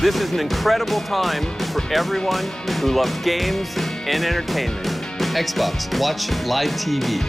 This is an incredible time for everyone who loves games and entertainment. Xbox, watch live TV.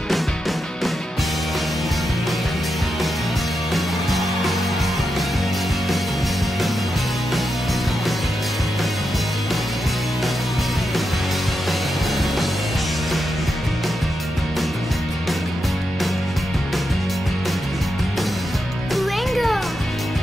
Rango!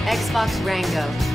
Xbox Rango.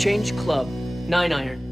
Change club. Nine iron.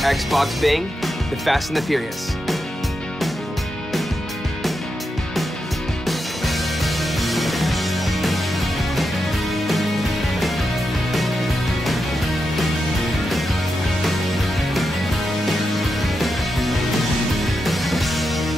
Xbox Bing, The Fast and the Furious.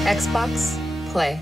Xbox Play.